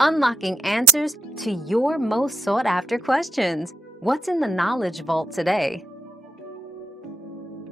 unlocking answers to your most sought after questions. What's in the Knowledge Vault today?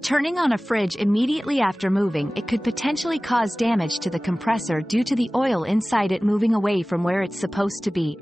Turning on a fridge immediately after moving it could potentially cause damage to the compressor due to the oil inside it moving away from where it's supposed to be.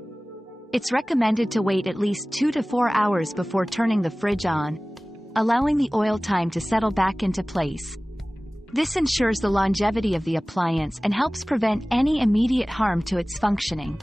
It's recommended to wait at least 2 to 4 hours before turning the fridge on, allowing the oil time to settle back into place. This ensures the longevity of the appliance and helps prevent any immediate harm to its functioning.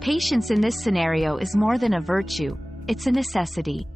Patience in this scenario is more than a virtue, it's a necessity.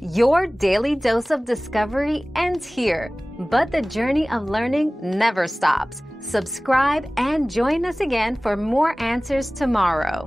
Your daily dose of discovery ends here, but the journey of learning never stops. Subscribe and join us again for more answers tomorrow.